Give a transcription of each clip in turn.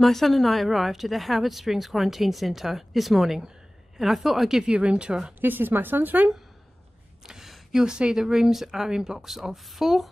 My son and I arrived at the Howard Springs Quarantine Centre this morning and I thought I'd give you a room tour. This is my son's room. You'll see the rooms are in blocks of four.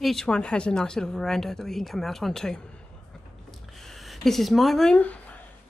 Each one has a nice little veranda that we can come out onto. This is my room,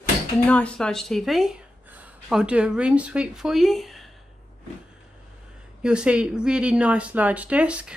a nice large TV. I'll do a room sweep for you. You'll see really nice large desk,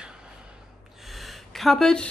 cupboard,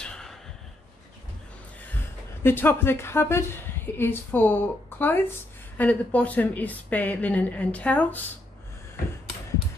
the top of the cupboard is for clothes and at the bottom is spare linen and towels.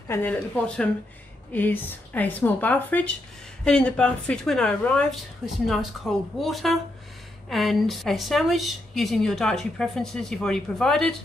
And then at the bottom is a small bath fridge. And in the bath fridge when I arrived was some nice cold water and a sandwich using your dietary preferences you've already provided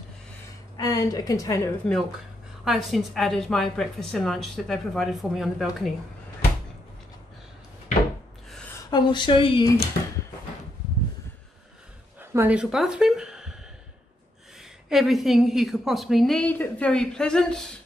and a container of milk. I've since added my breakfast and lunch that they provided for me on the balcony. I will show you my little bathroom. Everything you could possibly need, very pleasant.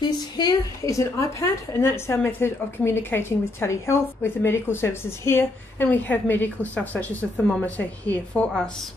This here is an iPad and that's our method of communicating with telehealth with the medical services here and we have medical stuff such as a thermometer here for us.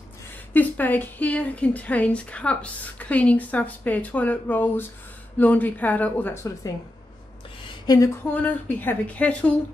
This bag here contains cups, cleaning stuff, spare toilet rolls, laundry powder, all that sort of thing. In the corner we have a kettle,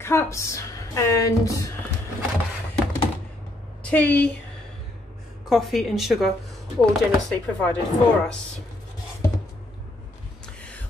cups and tea, coffee and sugar all generously provided for us.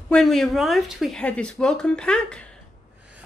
When we arrived we had this welcome pack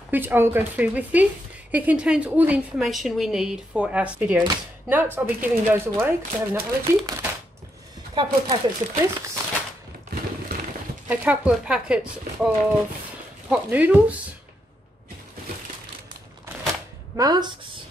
which I will go through with you. It contains all the information we need for our videos. Nuts, I'll be giving those away because I have nut allergy. A couple of packets of crisps. A couple of packets of pot noodles, masks.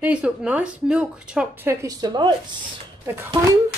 These look nice. Milk chopped Turkish delights, a comb,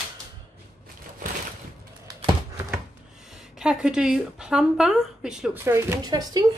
Kakadu plum bar, which looks very interesting.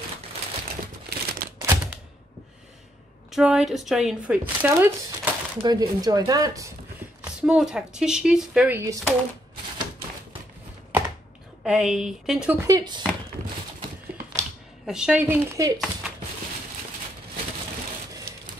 Dried Australian fruit salad. I'm going to enjoy that. Small tack tissues, very useful. A dental kit, a shaving kit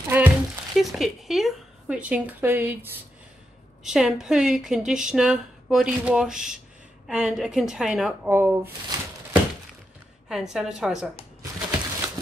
and this kit here which includes shampoo, conditioner, body wash and a container of hand sanitizer.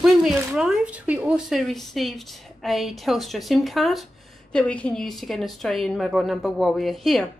When we arrived we also received a Telstra SIM card that we can use to get an Australian mobile number while we are here.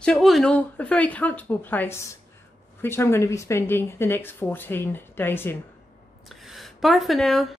So all in all a very comfortable place which I'm going to be spending the next 14 days in. Bye for now.